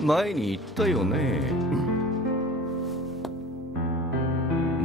前に言ったよね。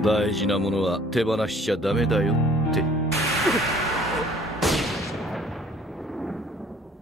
大事なものは手放しちゃダメだよって。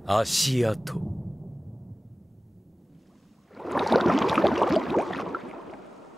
足跡。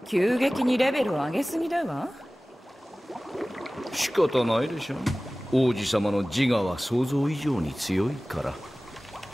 急激にレベルを上げすぎだわ。仕方ないでしょ。王子様の自我は想像以上に強いから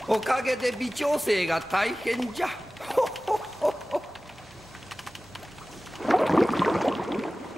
おかげで微調整が大変じゃ。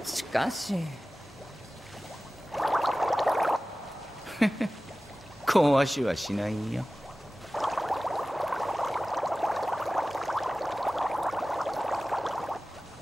しかし。壊しはしないよ。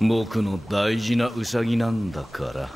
僕の大事なウサギなんだから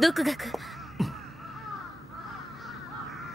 独学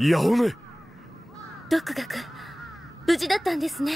やおね独学。無事だったんですね。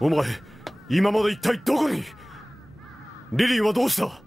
お前今まで一体どこに？リリンはどうした？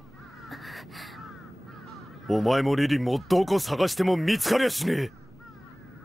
お前もリリンもどこ探しても見つかりゃしねえ。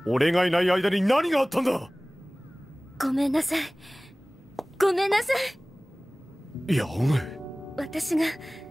俺がいない間に何があったんだ？ごめんなさい。ごめんなさい。いやおね私が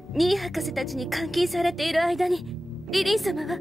ニー博士たちに監禁されている間にリリン様は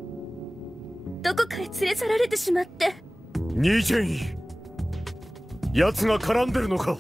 どこかへ連れ去られてしまって。ニーチェンイ奴が絡んでるのか。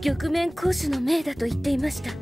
玉面公主の命だと言っていました。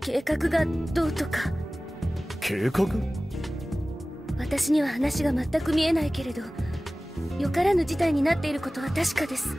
計画がどうとか。計画？私には話が全く見えないけれどよからぬ事態になっていることは確かです。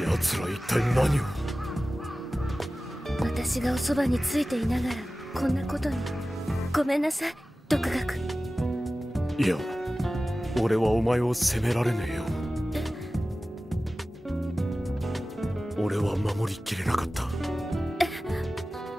奴ら一体何を？私がおそばについていながらこんなことに。ごめんなさい独学。いや俺はお前を責められねえよ。俺は守りきれなかった。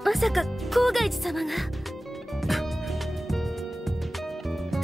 まさか郊外寺様が？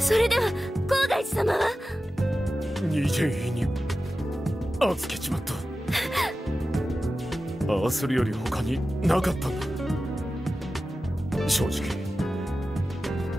それでは郊外寺様は？ニーチェンイに預けちまった。ああするより他になかったんだ。正直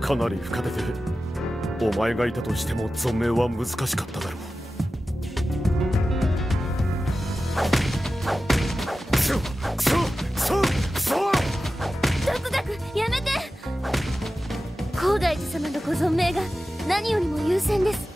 かなり深手でお前がいたとしても存命は難しかっただろう。クソクソクソクソ。独学やめて。郊外寺様のご存命が何よりも優先です。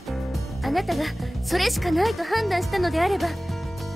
あなたがそれしかないと判断したのであれば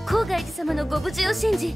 郊外寺様のご無事を信じ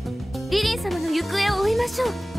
リリン様の行方を追いましょう。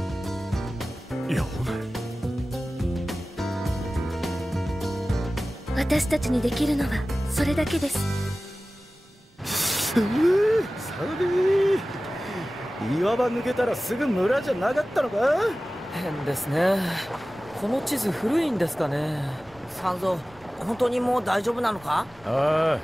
私たちにできるのはそれだけです。うう。サビ岩場抜けたらすぐ村じゃなかったのか？変ですね。この地図古いんですかね。三蔵本当にもう大丈夫なのか？あ。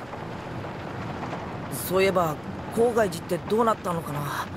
そういえば郊外寺ってどうなったのかな？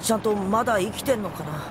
ちゃんとまだ生きてんのかな？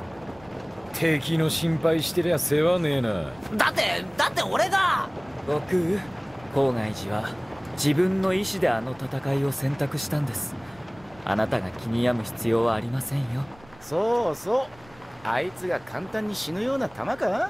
敵の心配してりゃ世話ねえな。だってだって俺が悟空郊外寺は自分の意志であの戦いを選択したんです。あなたが気に病む必要はありませんよ。そうそうあいつが簡単に死ぬような弾か？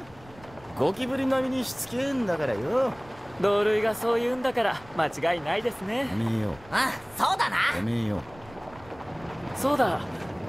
ゴキブリ並みにしつけえんだからよ。同類がそう言うんだから間違いないですね。おめえよあそうだな。おめえよそうだ。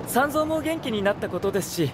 三蔵も元気になったことですし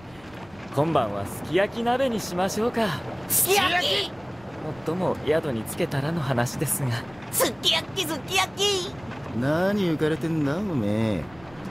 今晩はすき焼き鍋にしましょうか。すき焼き？もっとも宿につけたらの話ですが。すき焼きすき焼き。何浮かれてんだおめえ。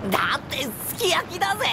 だってすき焼きだぜ。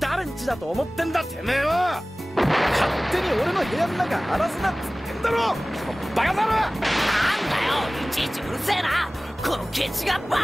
誰んちだと思ってんだてめえは！勝手に俺の部屋の中荒らすなっつってんだろ！バカだろなんだよいちいちうるせえな。このケチがバ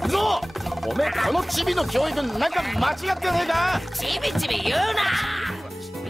ーンぞ！おめえこのチビの教育なんか間違ってねえか？ちびちび言うな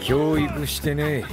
教育してね。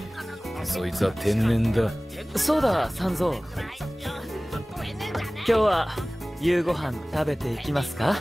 えそいつは天然だ。そうだ三蔵。今日は夕ご飯食べていきますか？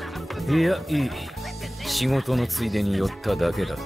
いやいい。仕事のついでに寄っただけだ。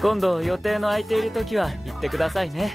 今度予定の空いている時は言ってくださいね。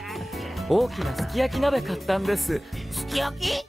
大きなすき焼き鍋買ったんです。すき焼き？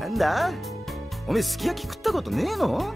なんだ？おめえすき焼き食ったことねえの？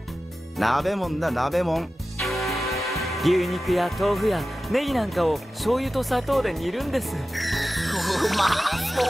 鍋もんだ鍋もん牛肉や豆腐やネギなんかを醤油と砂糖で煮るんです。うまそう。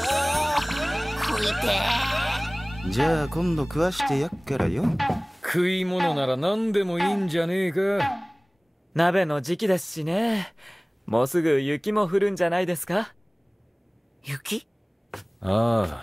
食いてじゃあ今度食わしてやっからよ。食い物なら何でもいいんじゃねえか。鍋の時期ですしね。もうすぐ雪も降るんじゃないですか。雪？ああ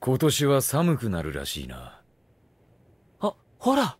今年は寒くなるらしいな。あほら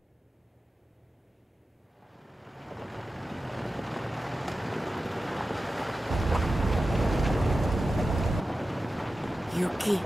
雪。へ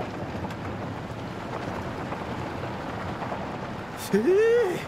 え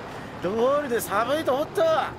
どうりで寒いと思った。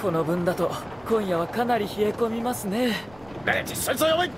この分だと今夜はかなり冷え込みますね。ねえそいつはやばい。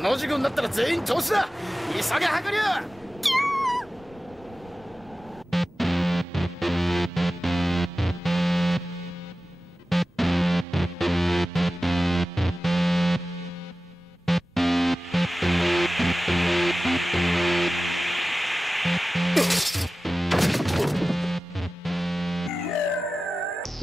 野次軍だったら全員投資だ。急げはぐ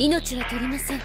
命は取りません。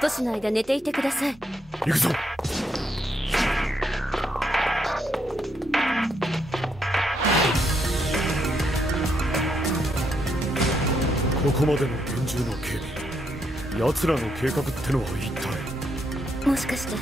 少しの間寝ていてください。行くぞ。ここまでの厳重な警備奴らの計画ってのは一体？もしかして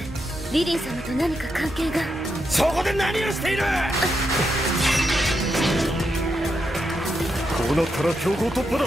リリン様と何か関係が？そこで何をしている？こうなったら強行突破だ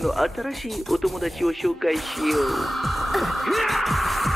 僕の新しいお友達を紹介しよう。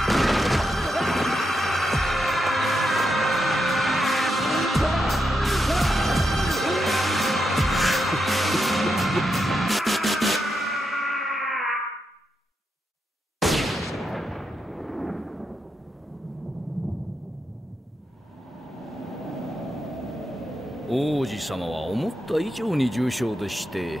以上に重傷でして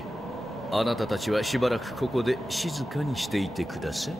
あなたたちはしばらくここで静かにしていてください。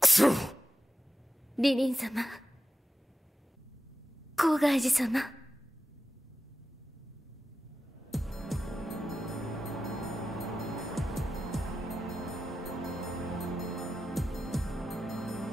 くそリリン様。郊外寺様。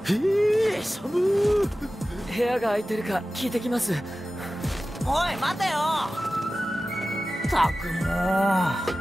へえ寒ー部屋が空いてるか聞いてきますおい待てよたくも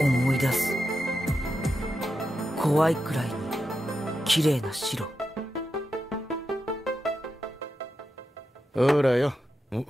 思い出す。怖いくらいに綺麗な白。ほらよ。お。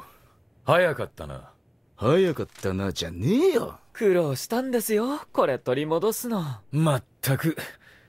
早かったな。早かったなじゃねえよ。苦労したんですよこれ取り戻すの。まったく。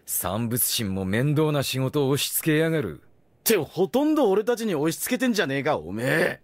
産物心も面倒な仕事を押し付けやがる。ってほとんど俺たちに押し付けてんじゃねえかおめえ。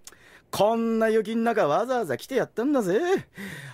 こんな雪ん中わざわざ来てやったんだぜ。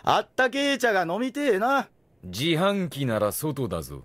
あったけえ茶が飲みてえな。自販機なら外だぞ。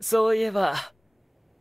そういえば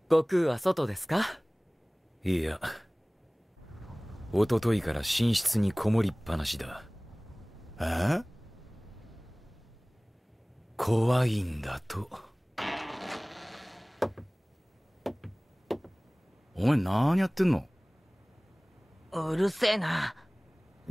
悟空は外ですか？いや一昨日から寝室にこもりっぱなしだ。え？怖いんだと。お前何やってんの？うるせえな。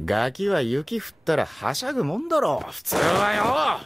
ガキは雪降ったらはしゃぐもんだろ。普通はよ。あ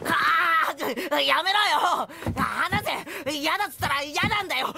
ーやめろよ。離せ。嫌だっつったら嫌なんだよ。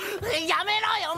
やめろよ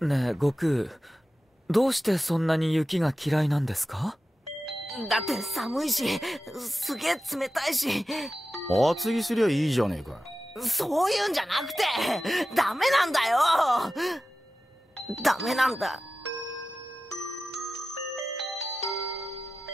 もねえ悟空どうしてそんなに雪が嫌いなんですか？うだって寒いしすげえ冷たいし。厚着すりゃいいじゃねえかそういうんじゃなくてダメなんだよ。ダメなんだ。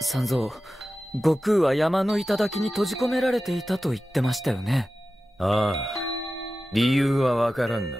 三蔵悟空は山の頂に閉じ込められていたと言ってましたよね。ああ理由はわからんが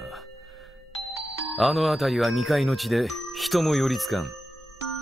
あの辺りは未開の地で人も寄りつかん。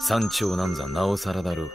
山頂なんざなおさらだろう。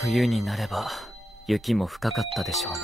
冬になれば雪も深かったでしょうね。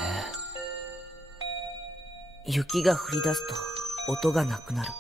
雪が降り出すと音がなくなる。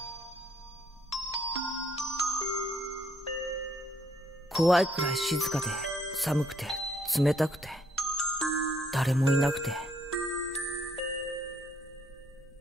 怖いくらい静かで寒くて冷たくて誰もいなくて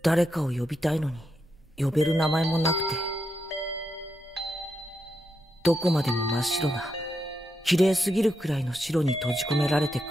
誰かを呼びたいのに呼べる名前もなくて。どこまでも真っ白な綺麗すぎるくらいの白に閉じ込められてく。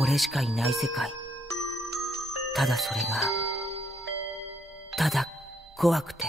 俺しかいない世界。ただそれがただ怖くて。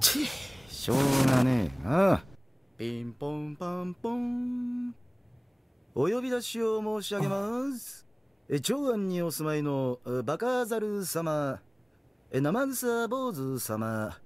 ちしょうがねえな。ピンポンパンポンお呼び出しを申し上げます。え長安にお住まいのえバカザル様。え生草坊主様。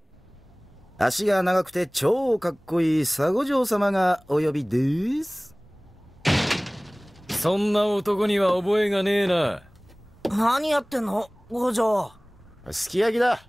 足が長くて超かっこいい佐護城様がお呼びです。そんな男には覚えがねえな。何やってんの五条。すき焼きだ。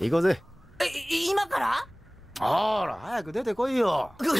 行こうぜ。え今から？あら早く出てこいよ。今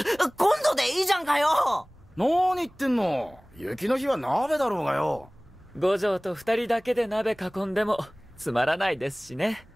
度でいいじゃんかよ。何言ってんの？雪の日は鍋だろうがよ。五条と二人だけで鍋囲んでもつまらないですしね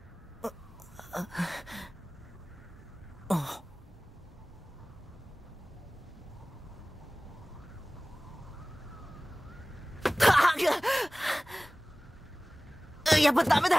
やっぱダメだ。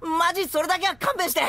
マジそれだけは勘弁して。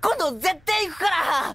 今度絶対行くから。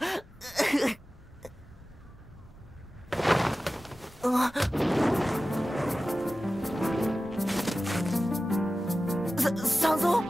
さ三蔵？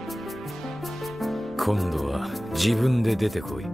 今度は自分で出てこい。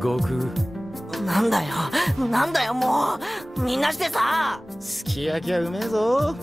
悟空。なんだよ。なんだよもうみんなしてさ。すき焼きはうめえぞ。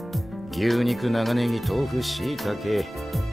牛肉長ネギ豆腐しいたけ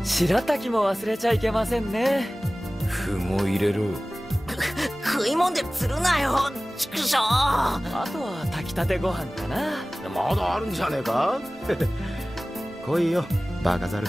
白滝も忘れちゃいけませんね。符も入れろ食いもんで釣るなよ畜生。あとは炊きたてご飯かな。まだあるんじゃねえか？来いよバカザル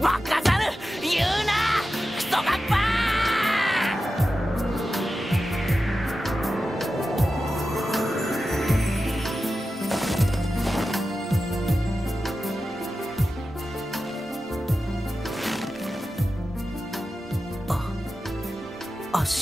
バカザル言うな。クソガッパ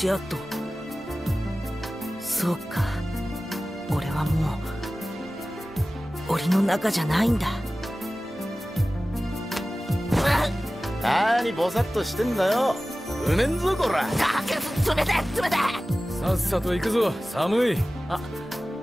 あ足跡そうか。俺はもう檻の中じゃないんだ。何ボサッとしてんだよ。うめんぞこら。あ冷たい冷たいさっさと行くぞ寒い。あ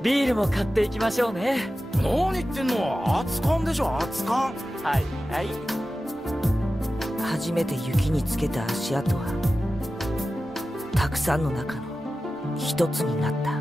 ビールも買っていきましょうね。何言ってんの。熱燗でしょ熱燗。はいはい。初めて雪につけた足跡はたくさんの中の一つになった。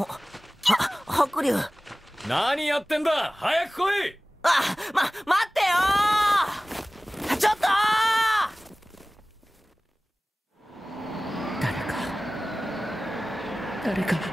おあ白龍。何やってんだ？早く来い！あま待ってよちょっと誰か。誰か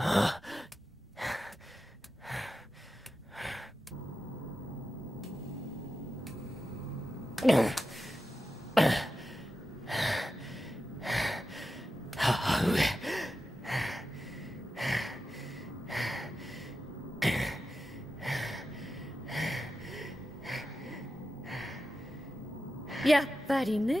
ぱりね。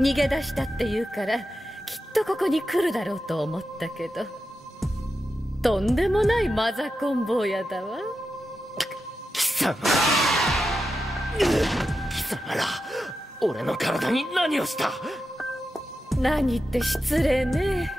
逃げ出したって言うからきっとここに来るだろうと思ったけど。とんでもないマザコン坊やだわ。貴様。貴様ら俺の体に何をした？何って失礼ね。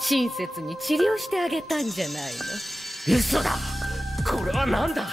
親切に治療してあげたんじゃないの。嘘だ。これは何だ？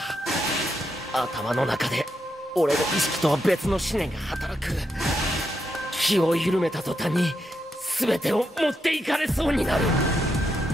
頭の中で俺の意識とは別の思念が働く気を緩めた途端に全てを持っていかれそうになる。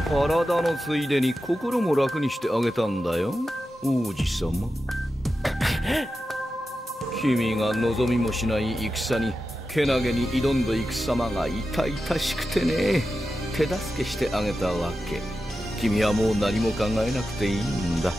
体のついでに心も楽にしてあげたんだよ。王子様。君が望みもしない戦にけなげに挑んでいく様が痛々しくてね。手助けしてあげたわけ。君はもう何も考えなくていいんだ。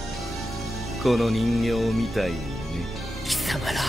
この人形みたいに。貴様ら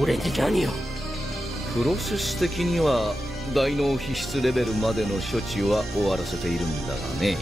俺に何を？プロセス的には大脳皮質レベルまでの処置は終わらせているんだがね。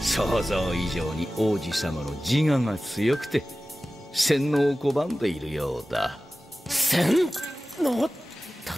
想像以上に王子様の自我が強くて洗脳を拒んでいるようだ。洗脳？だ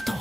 と？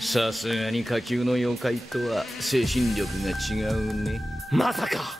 さすがに下級の妖怪とは精神力が違うね。まさか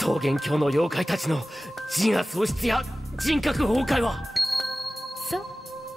桃源郷の妖怪たちの自我喪失や人格崩壊は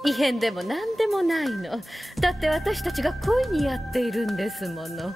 異変でも何でもないの。だって私たちが恋にやっているんですもの。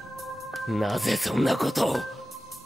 なぜそんなことを？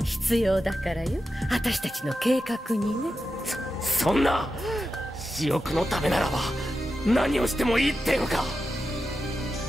必要だからよ。私たちの計画にね。そそんな。私欲のためならば何をしてもいいってのか。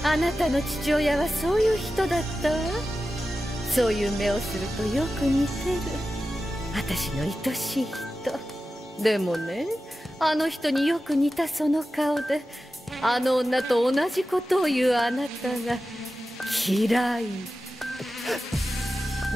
あなたの父親はそういう人だった？わそういう目をするとよく似てる。私の愛しい人。でもねあの人によく似たその顔であの女と同じことを言うあなたが嫌い。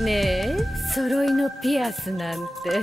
ねえ揃いのピアスなんて。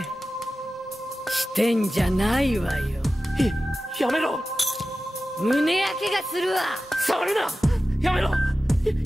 してんじゃないわよ。やめろ。胸焼けがするわ。触るな。やめろ。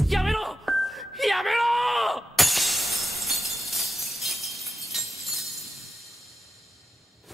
やめろ。やめろ。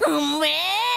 うめえ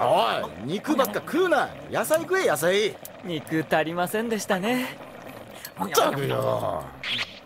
おい肉ばっか食うな。野菜食え野菜。肉足りませんでしたね。ったくよ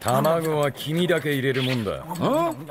卵は黄身だけ入れるもんだ。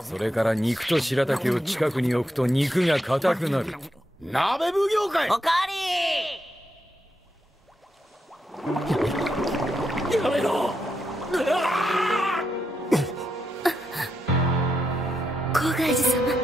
それから肉と白滝を近くに置くと肉が硬くなる。鍋奉行かいおかわり。やめろ。高外寺様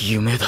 夢だ。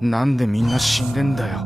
なんでみんな死んでんだよ。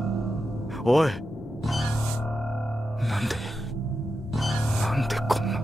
おい。なんでなんでこんな。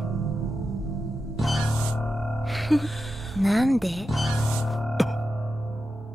なんで？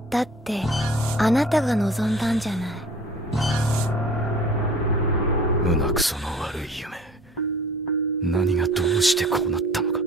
だってあなたが望んだんじゃない。胸くその悪い夢。何がどうしてこうなったのか。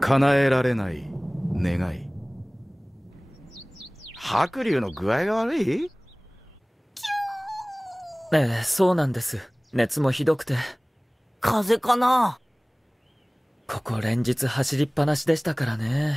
叶えられない願い。白龍の具合が悪い？ええそうなんです。熱もひどくて風邪かな？ここ連日走りっぱなしでしたからね。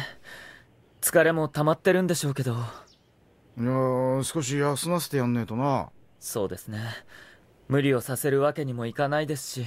疲れも溜まってるんでしょうけど。いやー少し休ませてやんねえとな。そうですね。無理をさせるわけにもいかないですし。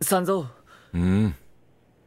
三蔵。うん。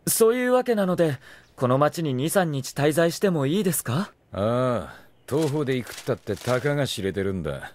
そういうわけなのでこの町に23日滞在してもいいですか？ああ徒歩で行くったってたかが知れてるんだ。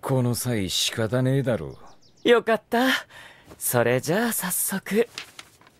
この際仕方ねえだろよかったそれじゃあ早速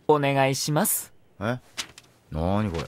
お願いします。え？なにこれ？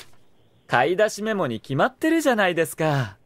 買い出しメモに決まってるじゃないですか。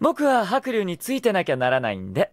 僕は白龍についてなきゃならないんで。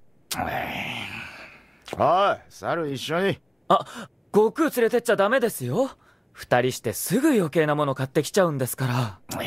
おい猿一緒に。あ悟空連れてっちゃダメですよ。二人してすぐ余計なもの買ってきちゃうんですから。っ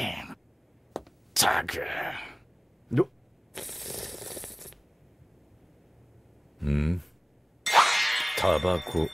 たく。ど？ん？タバコ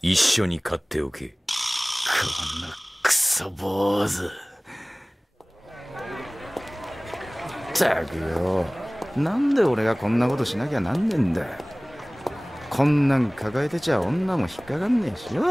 一緒に買っておけ。このクソ坊主。ったくよ。なんで俺がこんなことしなきゃなんねんだこんなん抱えてちゃ女も引っかかんねえしよ。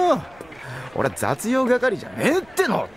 俺は雑用係じゃねえっての。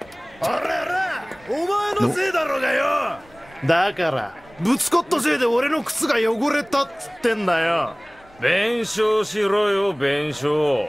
あららお前のせいだろうがよ。だからぶつかったせいで俺の靴が汚れたっつってんだよ弁償しろよ弁償。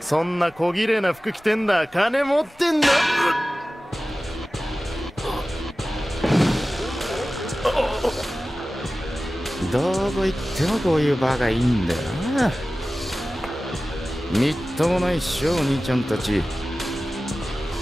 そんな小綺麗な服着てんだ。金持ってんだどこ行ってもこういうバカいいんだよな。みっともないっしょお兄ちゃんたち。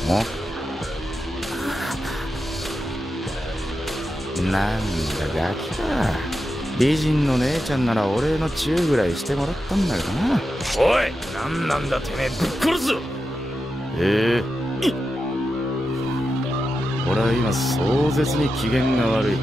おなんだガキか美人の姉ちゃんならお礼のチューぐらいしてもらったんだけどな。おい何なんだてめえぶっ殺すぞ。ええ。俺は今壮絶に機嫌が悪い。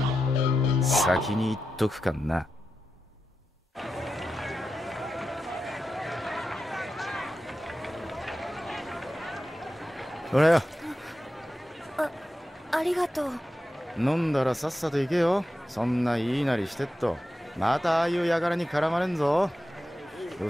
先に言っとくかんな。ほらよ。あありがとう。飲んだらさっさと行けよ。そんないいなりしてっとまたああいう輩に絡まれんぞ。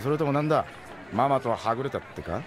それともなんだ。ママとはぐれたってか？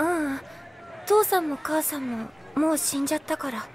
うん。父さんも母さんももう死んじゃったから。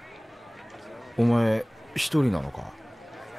お前一人なのか？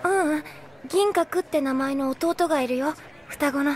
うん。うん銀閣って名前の弟がいるよ。双子の。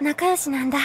仲良しなんだ。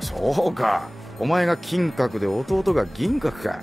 そうか。お前が金閣で弟が銀閣か。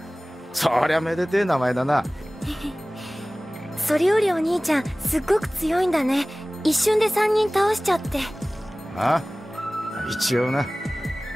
そりゃめでてえ名前だな。それよりお兄ちゃんすっごく強いんだね一瞬で3人倒しちゃって。あ一応な。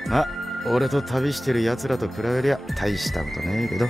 ま俺と旅してる奴らと比べりゃ大したことねえけど。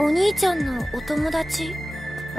お兄ちゃんのお友達？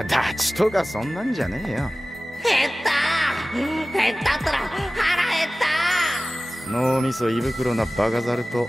ダチとかそんなんじゃねえよ。減った。減ったったら腹減った。脳みそ胃袋なバカザルと。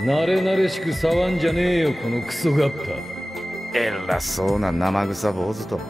慣れ慣れしく触んじゃねえよこのクソガッパ偉そうな生臭坊主と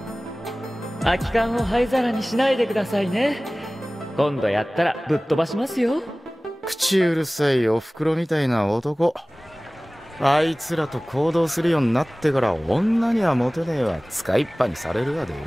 空き缶を灰皿にしないでくださいね。今度やったらぶっ飛ばしますよ。口うるさいおふくろみたいな男。あいつらと行動するようになってから女にはモテねえわ。使いっぱにされるわでよ。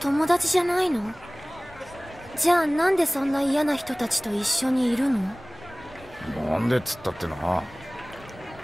友達じゃないの？じゃあなんでそんな嫌な人たちと一緒にいるの？なんでっつったってな。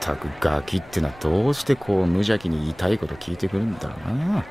たくガキってのはどうしてこう無邪気に言いたいこと聞いてくるんだろうな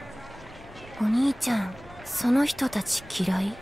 お兄ちゃんその人たち嫌い？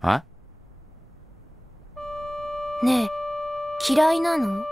あねえ嫌いなの？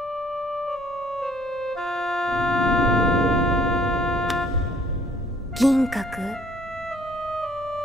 銀閣？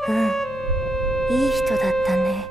うんいい人だったね。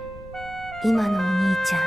今のお兄ちゃん。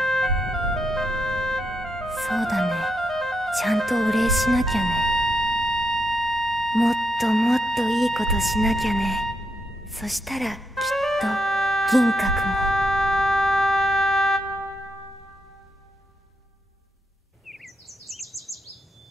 そうだね。ちゃんとお礼しなきゃね。もっともっといいことしなきゃねそしたらきっと銀閣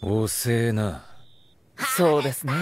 も。遅えな。そうですね。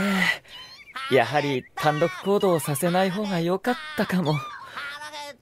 やはり単独行動させない方が良かったかも。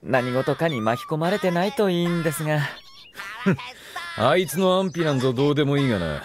何事かに巻き込まれてないといいんですが。あいつの安否なんぞどうでもいいがな。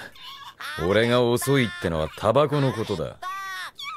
俺が遅いってのはタバコのことだ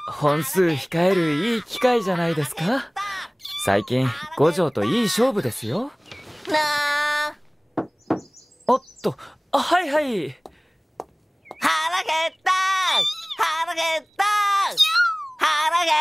本数控えるいい機会じゃないですか。最近五条といい勝負ですよ。なあ。おっと。あはいはい。腹減った腹減った腹減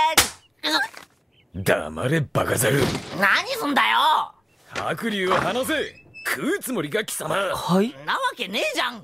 黙れバカザル何すんだよ。白龍を離せ。食うつもりか貴様。はい。なわけねえじゃん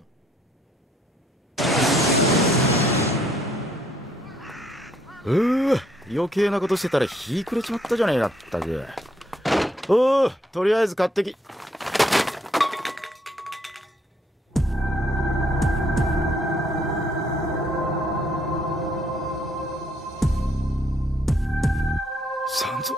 うう余計なことしてたら日暮れちまったじゃねえかったくおおとりあえず買ってき。三蔵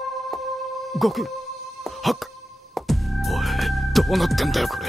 悟空ハック。おいどうなってんだよこれ。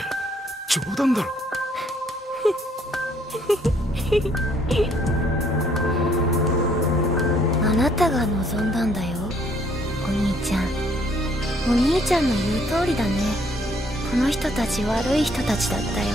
冗談だろ。あなたが望んだんだよ。お兄ちゃん。お兄ちゃんの言う通りだね。この人たち悪い人たちだったよ。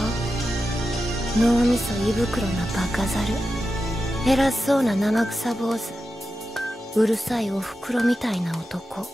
脳みそ胃袋なバカザル偉そうな生臭坊主。うるさいおふくろみたいな男。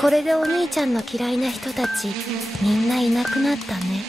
これでお兄ちゃんの嫌いな人たちみんないなくなったね。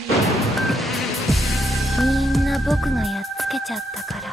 みんな僕がやっつけちゃったから。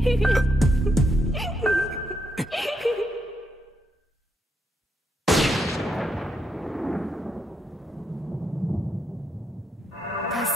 助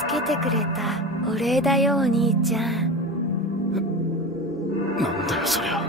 けてくれたお礼だよお兄ちゃん。なんだよそりゃ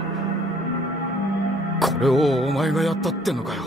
これをお前がやったってのかよ。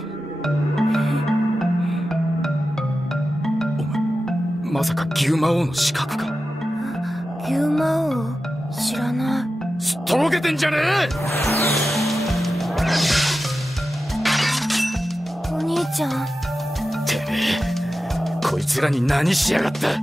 お前まさか牛魔王の資格か。牛魔王？知らないすっとぼけてんじゃねお兄ちゃん。えてめえこいつらに何しやがった！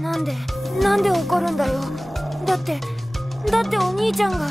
なんでなんで怒るんだよ。だってだってお兄ちゃんが。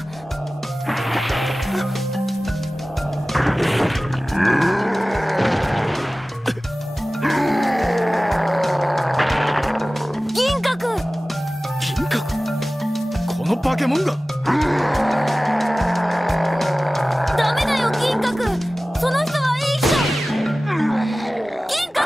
銀け物が。ダメだよ銀閣。その人はいい人銀閣。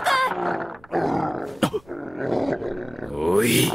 おい。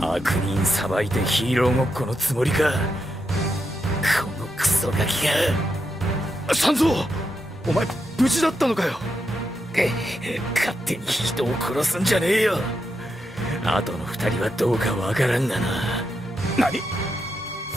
悪人さばいてヒーローごっこのつもりか。このクソガキが。三蔵お前無事だったのかよ。勝手に人を殺すんじゃねえよあとの二人はどうかわからんがな。何？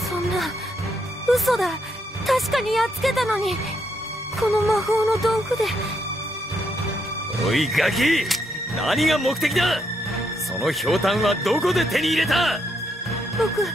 そんな嘘だ。確かにやっつけたのに。この魔法の道具で。おいガキ！何が目的だ？そのひょうたんはどこで手に入れた？僕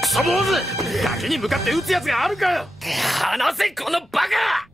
クソ坊主ガキに向かって撃つやつがあるかよ！離せこのバカ！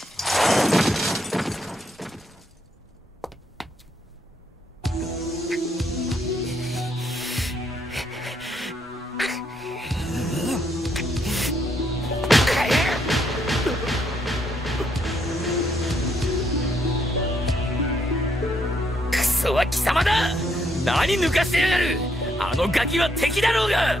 は敵だろうが！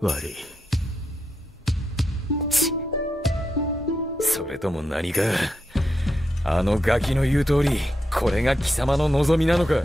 悪い。それとも何か？あのガキの言う通りこれが貴様の望みなのか？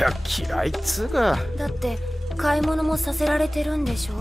や嫌いっつうか。だって買い物もさせられてるんでしょ？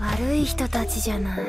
悪い人たちじゃない。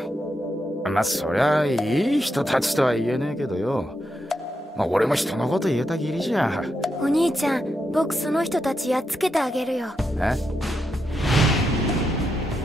まあそりゃいい人たちとは言えねえけどよ。まあ俺も人のこと言えたぎりじゃ。お兄ちゃん僕その人たちやっつけてあげるよ。え？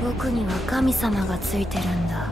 僕には神様がついてるんだ。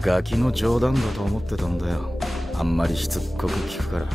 ガキの冗談だと思ってたんだよあんまりしつっこく聞くから。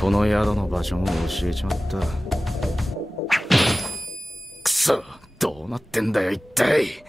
この宿の場所も教えちまった。くそどうなってんだよ一体。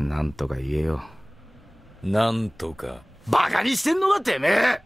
なんとか言えよ。なんとか。バカにしてんのかてめえ。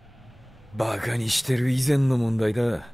バカにしてる以前の問題だ。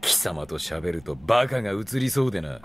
貴様と喋るとバカが映りそうでな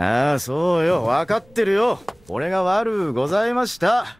ああそうよ。分かってるよ。俺が悪うございました。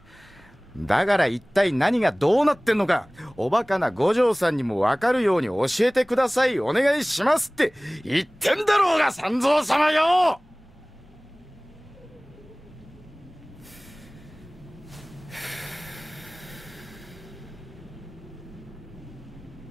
だから一体何がどうなってんのか。おバカな五条さんにも分かるように教えてください。お願いしますって。言ってんだろうが三蔵様よ。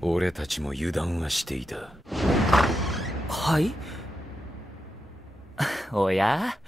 俺たちも油断はしていた。はい？おや？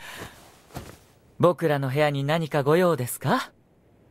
僕らの部屋に何かご用ですか？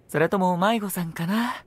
それとも迷子さんかな？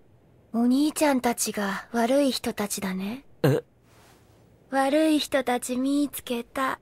お兄ちゃんたちが悪い人たちだね。え？悪い人たち見つけた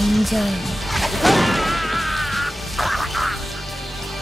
死んじゃえ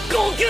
悟空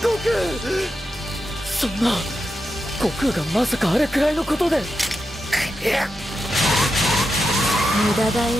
悟空そんな悟空がまさかあれくらいのことで。無駄だよ。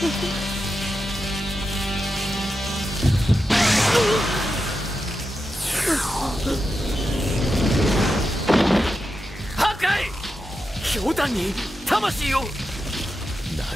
破壊氷弾に魂を!な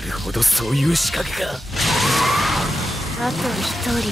るほどそういう仕掛けか。あと一人。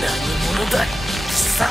何者だ貴様。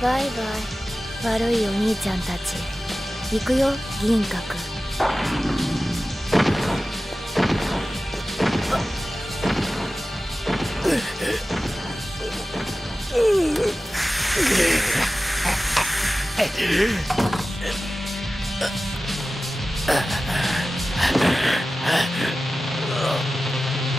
バイバイ悪いお兄ちゃんたち。行くよ銀閣。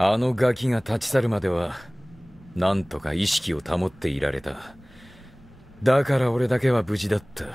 あのガキが立ち去るまではなんとか意識を保っていられた。だから俺だけは無事だった。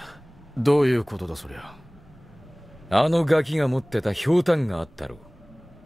どういうことだそりゃ。あのガキが持ってた氷炭があったろ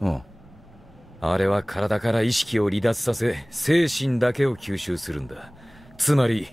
うん。あれは体から意識を離脱させ精神だけを吸収するんだ。つまり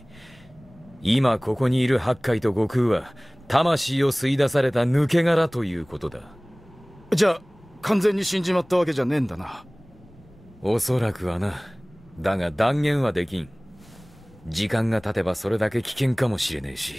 今ここにいる八海と悟空は魂を吸い出された抜け殻ということだ。じゃあ完全に死んじまったわけじゃねえんだなおそらくはな。だが断言はできん。時間が経てばそれだけ危険かもしれねえし。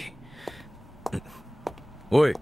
おい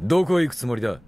どこへ行くつもりだ？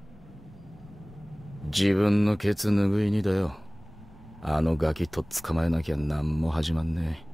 自分のケツ拭いにだよ。あのガキとっ捕まえなきゃ何も始まんねえ。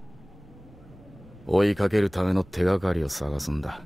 追いかけるための手がかりを探すんだ。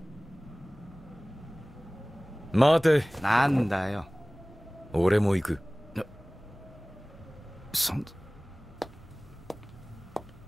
待て。なんだよ。俺も行くそん。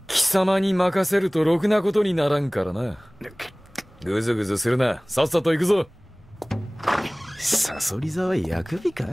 貴様に任せるとろくなことにならんからな。ぐずぐずするな。さっさと行くぞ。サソリ座は薬味か？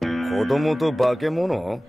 子供と化け物？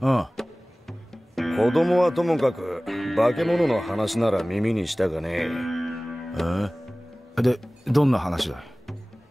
うん。子供はともかく化け物の話なら耳にしたがねえ。えでどんな話だ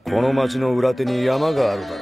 この町の裏手に山があるだろう。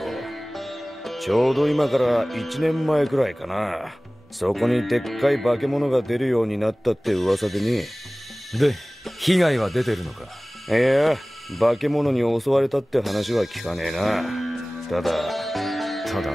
ちょうど今から1年前くらいかな。そこにでっかい化け物が出るようになったって噂でねで被害は出てるのか？いや化け物に襲われたって話は聞かねえな。ただただ？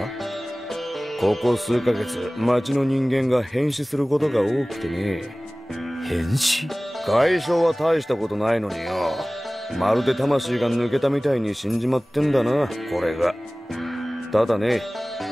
ここ数ヶ月町の人間が変死することが多くてね。変死？外傷は大したことないのによまるで魂が抜けたみたいに死んじまってんだなこれが。ただね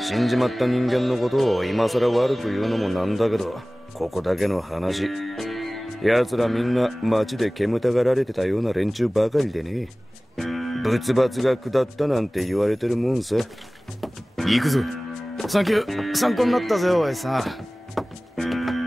死んじまった人間のことを今更悪く言うのもなんだけどここだけの話。奴らみんな街で煙たがられてたような連中ばかりでね。仏罰が下ったなんて言われてるもんさ。行くぞ。サンキュー参考になったぜおいさん。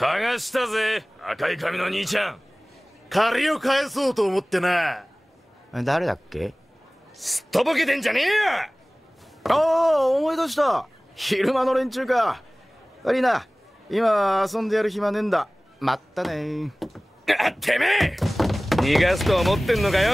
探したぜ赤い髪の兄ちゃん。借りを返そうと思ってな。誰だっけ？すっとぼけてんじゃねえよ！ああ思い出した。昼間の連中か。悪いな。今遊んでやる暇ねえんだ。まったね。あてめえ！逃がすと思ってんのかよ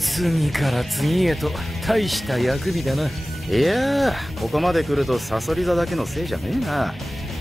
次 から次へと大した役日だな。おいいやーここまで来るとサソリ座だけのせいじゃねえな。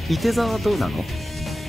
いて座はどうなの？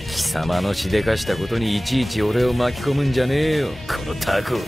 貴様のしでかしたことにいちいち俺を巻き込むんじゃねえよ。このタコ。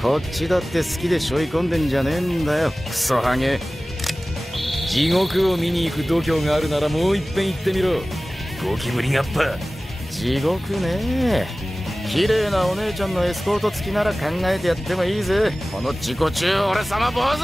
こっちだって好きで背負い込んでんじゃねえんだよ。クソハゲ。地獄を見に行く度胸があるならもういっぺん行ってみろ。ゴキブリガッパ。地獄ね。綺麗なお姉ちゃんのエスコート付きなら考えてやってもいいぜ。この自己中俺様坊主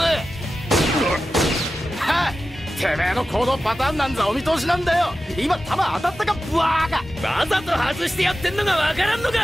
てめえの行動パターンなんざお見通しなんだよ。今弾当たったかブワーか。わざと外してやってんのがわからんのか。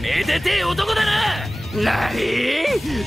めでてえ男だな。なに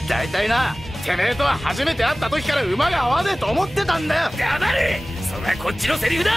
大体なてめえとは初めて会った時から馬が合わねえと思ってたんだよ。黙れ。それはこっちのセリフだ。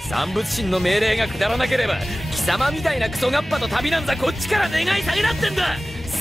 三物神の命令が下らなければ貴様みたいなクソガッパと旅なんざこっちから願い下げだってんだ。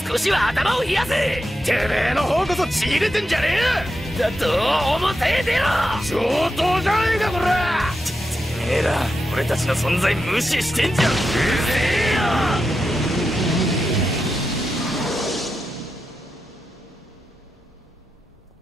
少しは頭を冷やせ。てめえの方こそちぎれてんじゃねだと思ててろ!上等じゃねえかこらてめえら俺たちの存在無視してんじゃん!うぜえよ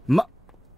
ま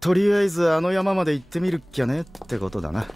とりあえずあの山まで行ってみるっきゃねってことだな。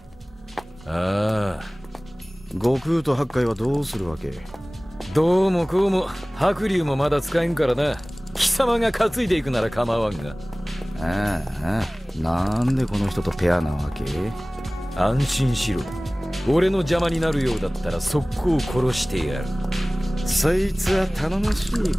ああ。悟空と八海はどうするわけ?どうもこうも白龍もまだ使えんからな。貴様が担いでいくなら構わんがああなんでこの人とペアなわけ？安心しろ。俺の邪魔になるようだったら速攻殺してやる。そいつは頼もしい子って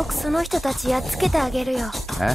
僕その人たちやっつけてあげるよ。え？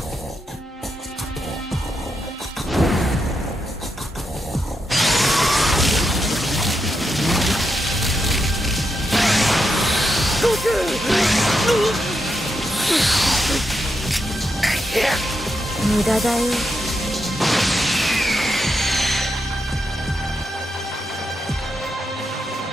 無駄だよ。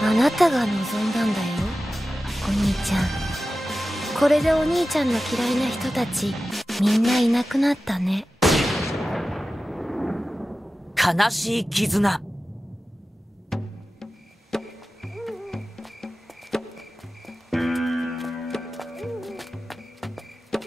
あなたが望んだんだよお兄ちゃんこれでお兄ちゃんの嫌いな人たちみんないなくなったね。悲しい絆。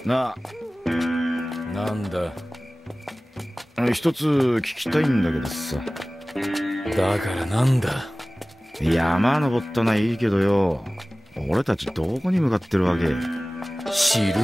ななんだ。あ一つ聞きたいんだけどさ。だからなんだ。山登ったのはいいけどよ。俺たちどこに向かってるわけ？知るか。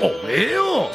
おめえよ。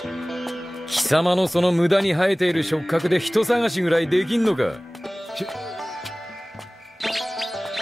貴様のその無駄に生えている触覚で人探しぐらいできんのか。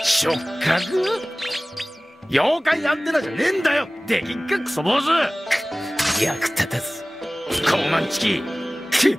触覚？妖怪アンテナじゃねえんだよ。できっかクソ坊主。役立たず。高慢チキ。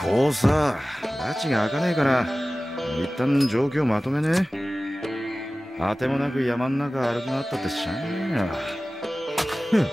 こうさ拉致が開かねえから一旦状況まとめねあてもなく山ん中歩き回ったってしゃあねえよ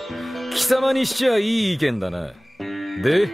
貴様にしちゃいい意見だな。で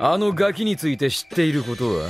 あのガキについて知っていることは？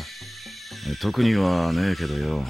特にはねえけどよ。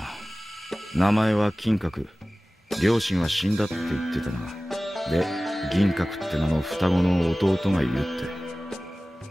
名前は金閣。両親は死んだって言ってたな。で銀閣って名の双子の弟がいるって。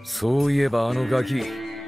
そういえばあのガキ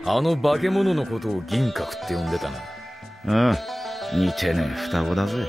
あの化け物のことを銀閣って呼んでたな。ああ似てねえ双子だぜ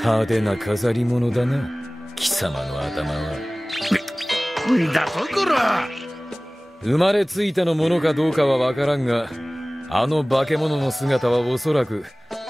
派手な飾り物だな。貴様の頭は。んだとこら。生まれついてのものかどうかは分からんがあの化け物の姿はおそらく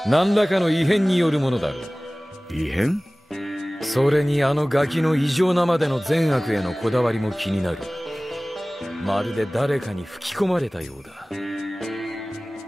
何らかの異変によるものだろう。異変？それにあのガキの異常なまでの善悪へのこだわりも気になる。まるで誰かに吹き込まれたようだ。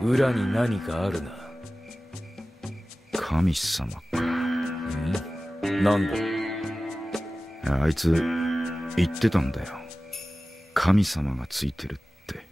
裏に何かあるな。神様か。んなんであいつ言ってたんだよ。神様がついてるって。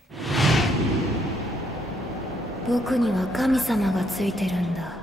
僕には神様がついてるんだ。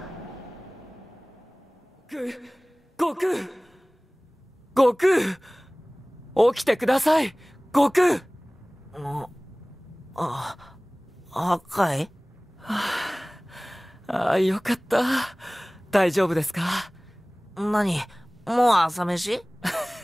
ご悟空悟空起きてください。悟空ああ赤い、はああよかった。大丈夫ですか？何？もう朝飯？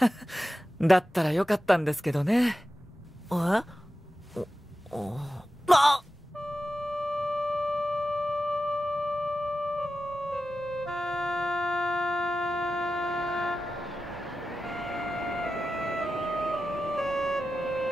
だったらよかったんですけどね。え？おあ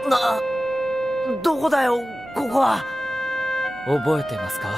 な、どこだよ、ここは。覚えてますか？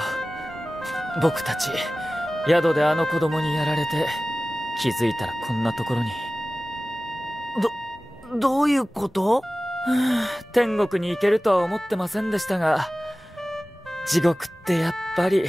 僕たち、宿であの子供にやられて、気づいたらこんなところに。ど、どういうこと？天国に行けるとは思ってませんでしたが、地獄ってやっぱり、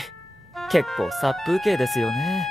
結構殺風景ですよね。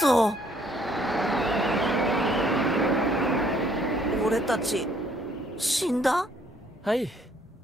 嘘。俺たち、死んだ？はい、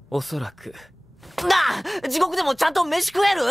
おそらく。なあ地獄でもちゃんと飯食える？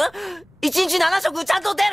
一日七食ちゃんと出る？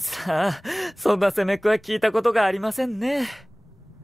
さあ、そんな攻めっ子は聞いたことがありませんね。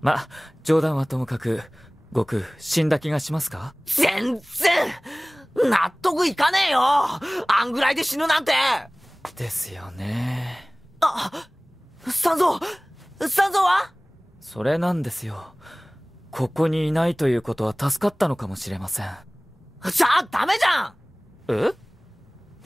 ま、冗談はともかく、悟空、死んだ気がしますか？全然納得いかねえよあんぐらいで死ぬなんてですよね。あ三蔵三蔵は？それなんですよ。ここにいないということは助かったのかもしれません。じゃあダメじゃんえ？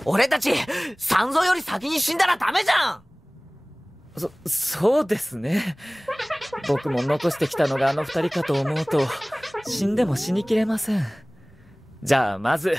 俺たち、三蔵より先に死んだらダメじゃんそ、そうですね。僕も残してきたのがあの二人かと思うと、死んでも死にきれません。じゃあ、まず、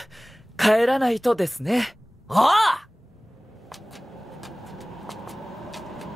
帰らないとですね。ああ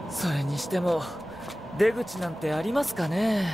それにしても、出口なんてありますかね？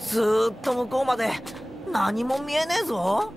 ずっと向こうまで、何も見えねえぞ。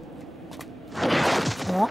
んうわ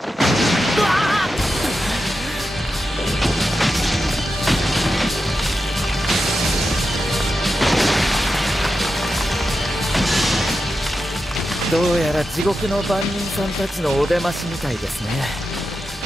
どうやら地獄の番人さんたちのお出ましみたいですね。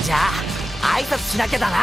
じゃあ、挨拶しなきゃだな。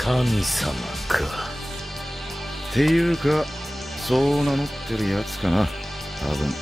神様か。っていうかそう名乗ってるやつかな。多分。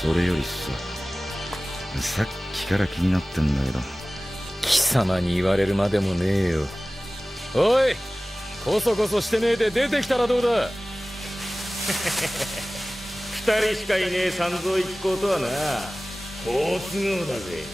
それよりささっきから気になってんだけど。貴様に言われるまでもねえよ。おいこそこそしてねえで出てきたらどうだ？二人しかいねえ三蔵一行とはな。好都合だぜ。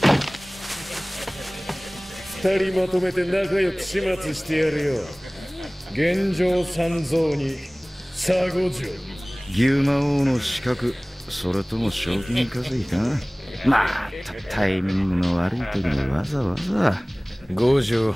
二人まとめて仲良く始末してやるよ。現状三蔵に佐護城牛魔王の資格それとも賞金稼ぎか。またタイミングの悪い時にわざわざ。五条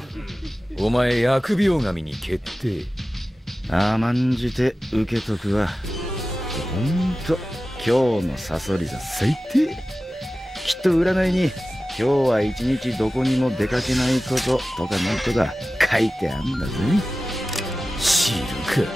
お前疫病神に決定甘んじて受けとくわ。ほんと今日のサソリ座最低。きっと占いに今日は一日どこにも出かけないこととかなんとか書いてあんだぜ。シールか。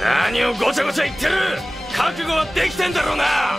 何をごちゃごちゃ言ってる。覚悟はできてんだろうな。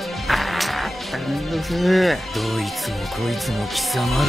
めんどくせ。えどいつもこいつも貴様だ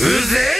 うぜえ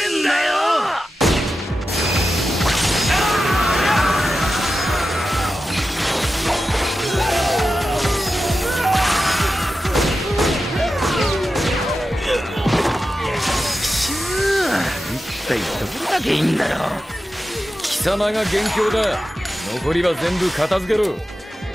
様が元凶だ。残りは全部片付けろ。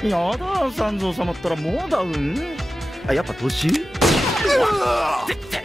やだ三蔵様ったらもうダウン。あやっぱ年？てて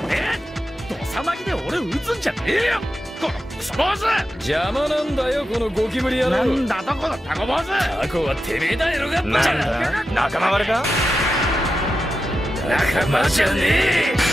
めえ。土佐巻きで俺撃つんじゃねえよ。このクソ坊主。邪魔なんだよこのゴキブリ野郎。なんだとこのタコ坊主。タコはてめえだよがなんだ。仲間割れか？仲間じゃねえ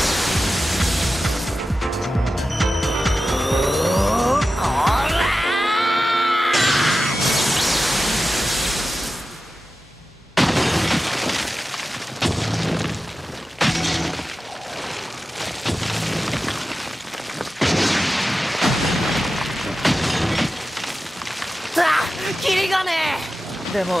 でも、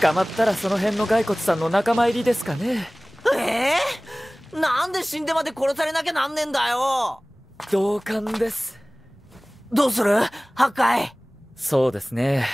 捕まったらその辺の骸骨さんの仲間入りですかね。ええなんで死んでまで殺されなきゃなんねんだよ。同感です。どうする？破壊？そうですね。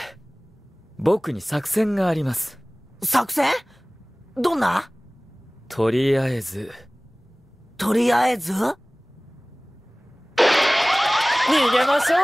僕に作戦があります。作戦？どんな？とりあえず。とりあえず？逃げましょう。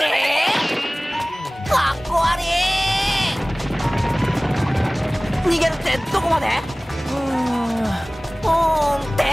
ええー、かっこ悪い逃げるってどこまで？うーん。うーんって？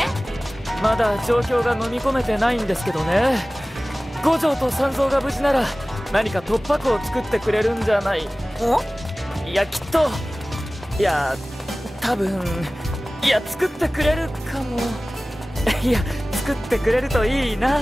まだ状況が飲み込めてないんですけどね。五条と三蔵が無事なら何か突破口を作ってくれるんじゃない。いやきっと。いや多分いや作ってくれるかも。いや作ってくれるといいな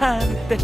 なんて。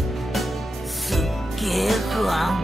すっげえ不安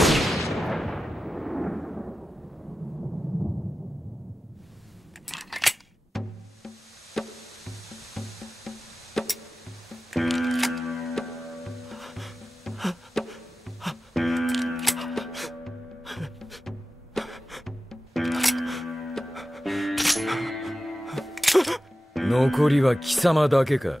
残りは貴様だけか。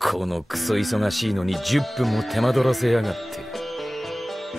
このクソ忙しいのに10分も手間取らせやがって。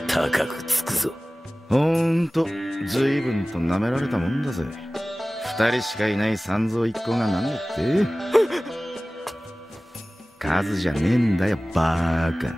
高くつくぞ。ほんと随分と舐められたもんだぜ。二人しかいない三蔵一行がなんだって。数じゃねえんだよバーカ。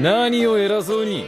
何を偉そうに。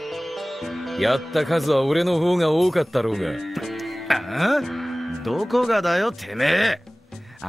やった数は俺の方が多かったろうが。ああ？どこがだよてめえ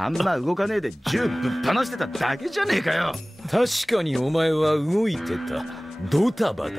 あんま動かねえで銃ぶっ放してただけじゃねえかよ。確かにお前は動いてた。ドタバタと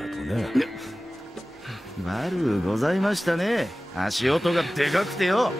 な悪うございましたね。足音がでかくてよ。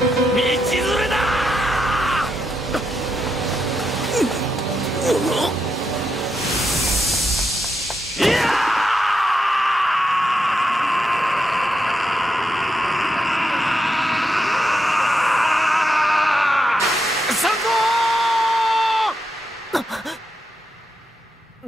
道連れだ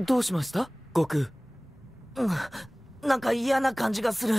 どうしました？悟空。うん。なんか嫌な感じがする。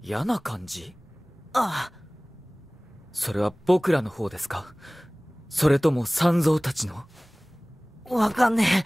嫌な感じ？ああ。それは僕らの方ですか？それとも三蔵たちの？わかんね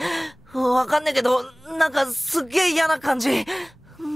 え。わかんねえけどなんかすっげえ嫌な感じ。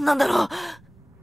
なんだろう。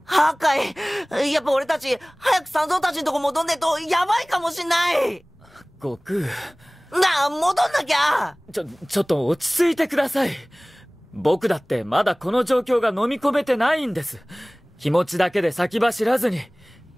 破壊やっぱ俺たち早く三蔵たちのとこ戻んねえとやばいかもしんない。悟空なあ戻んなきゃ。ちょちょっと落ち着いてください。僕だってまだこの状況が飲み込めてないんです。気持ちだけで先走らずに。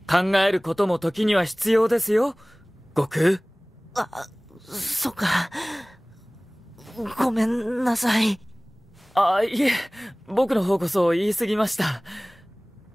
考えることも時には必要ですよ。悟空。あそっか。ごめんなさい。あいえ。僕の方こそ言い過ぎました。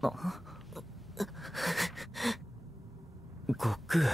あ悟空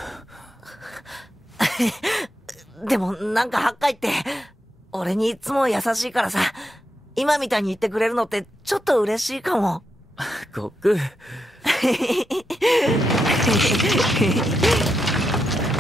でもなんか八海って俺にいつも優しいからさ今みたいに言ってくれるのってちょっと嬉しいかも。悟空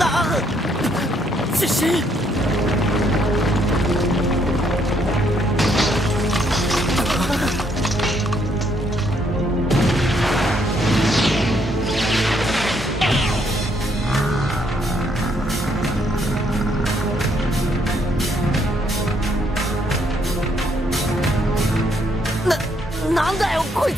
あ地震な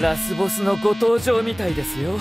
ラスボスのご登場みたいですよ。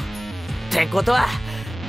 ってことは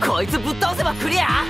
こいつぶっ倒せばクリア？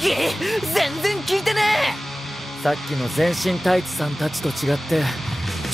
げ全然効いてねさっきの全身タイツさんたちと違って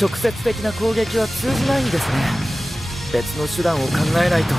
直接的な攻撃は通じないんですね。別の手段を考えないと。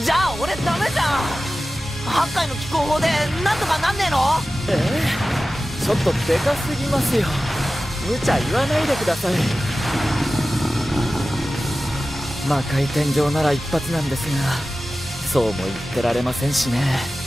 えじゃあ俺ダメじゃん。八海の気候法でなんとかなんねえの？ええ。ちょっとでかすぎますよ。無茶言わないでください。魔界天井なら一発なんですがそうも言ってられませんしね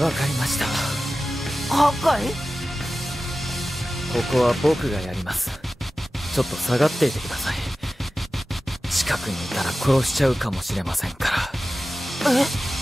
わかりました。八海ここは僕がやります。ちょっと下がっていてください。近くにいたら殺しちゃうかもしれませんから。え？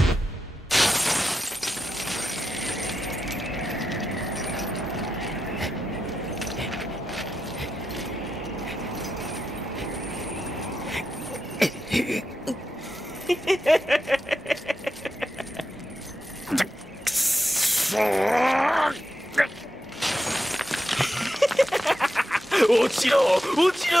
落ちろ落ちろ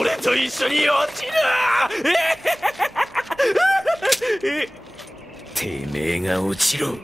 俺と一緒に落ちろ。てめえが落ちろ。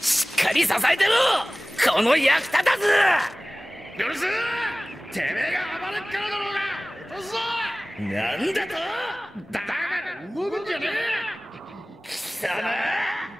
しっかり支えてろ。この役立たず。うるせ。えてめえが暴れっからだろうが。落とすぞ。なんだと。だから動くんじゃねえ。貴様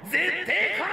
絶対殺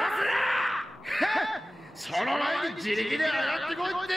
すな。その前に自力で上がってこいって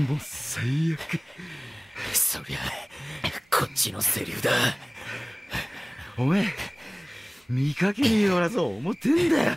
の。もう最悪。そりゃこっちのセリフだ。お前見かけによらず思ってんだよ。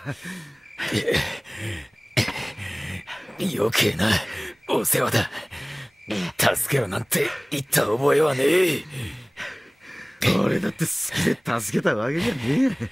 余計なお世話だ。助けろなんて言った覚えはねえ。俺だって好きで助けたわけじゃねえ。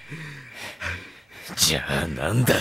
じゃあなんだ？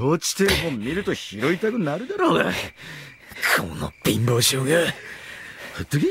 落ちてる本見ると拾いたくなるだろうが。この貧乏症が。ほっとけ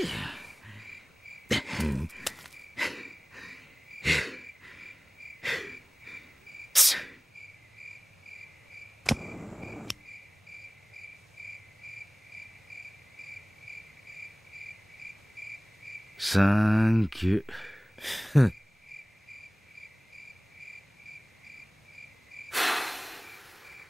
サンキュー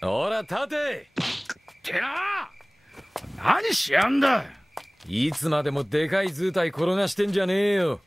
ほら立ててな何しやんだ。いつまでもでかい図体転がしてんじゃねえよ。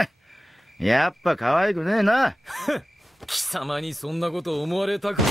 やっぱ可愛くねえな。貴様にそんなこと思われたく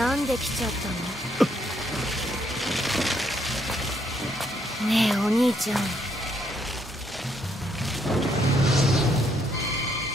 なんで来ちゃったの？ねえお兄ちゃ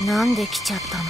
ん。なんで来ちゃったの？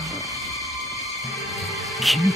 金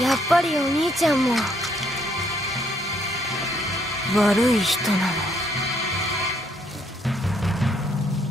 やっぱりお兄ちゃんも。悪い人な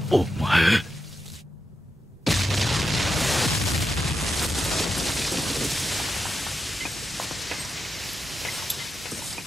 お前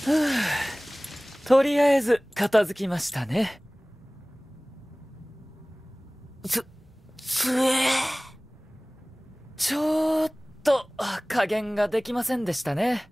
ふうとりあえず片付きましたね。つつえちょっと加減ができませんでしたね。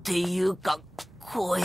っていうか怖え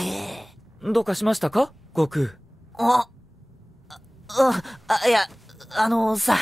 どうかしましたか？悟空。あああいやあのさ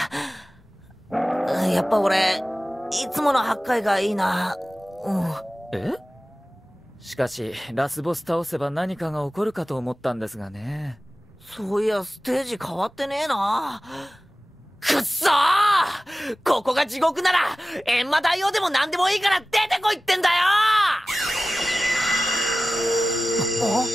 やっぱ俺いつもの8回がいいな。うん。え？しかしラスボス倒せば何かが起こるかと思ったんですがね。そういやステージ変わってねえな。くっそー！ここが地獄なら閻魔大王でも何でもいいから出てこいってんだよ！あ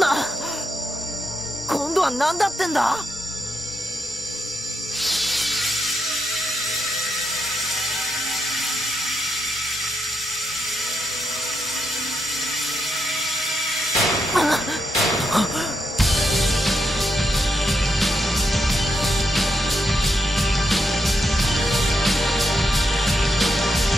な今度は何だってんだ？